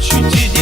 去祭奠。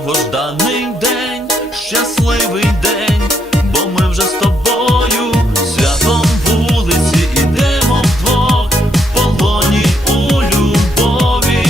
Довгожданий день, щасливий день, бо ми вже з тобою святом вулиці ідемо вдвох в полоні у любові.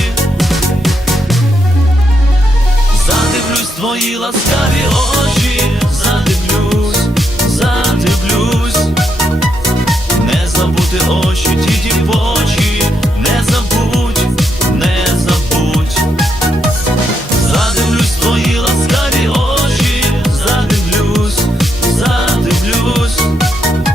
Задивлюсь твої ласкаві очі,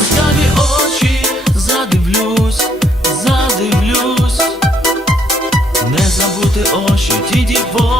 ласкаві очі, задивлюсь, задивлюсь, не забути очі, ті діво.